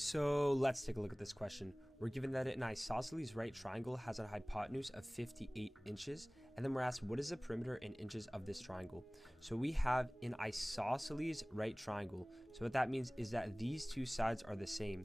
So let's take a look at this question. We're given that an isosceles right triangle has a hypotenuse of 58 inches, and then we're asked what is the perimeter in inches of this triangle. So we have an isosceles right triangle. So what that means is that these two sides are the same.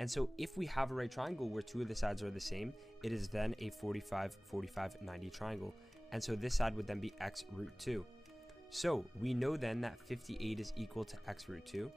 And so if we have a right triangle where two of the sides are the same, it is then a 45, 45, 90 triangle. And so this side would then be x root 2. So we know then that 58 is equal to x root 2.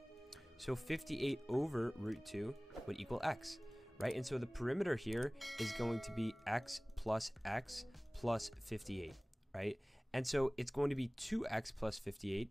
So 58 over root 2 would equal x, right? And so the perimeter here is going to be x plus x plus 58, right? And so it's going to be 2x plus 58,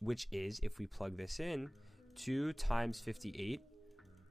which is, if we plug this in, 2 times 58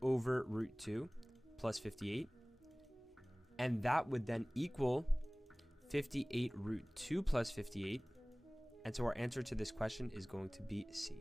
over root 2 plus 58. And that would then equal 58 root 2 plus 58. And so our answer to this question is going to be C.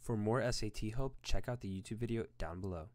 For more SAT help, check out the YouTube video down below.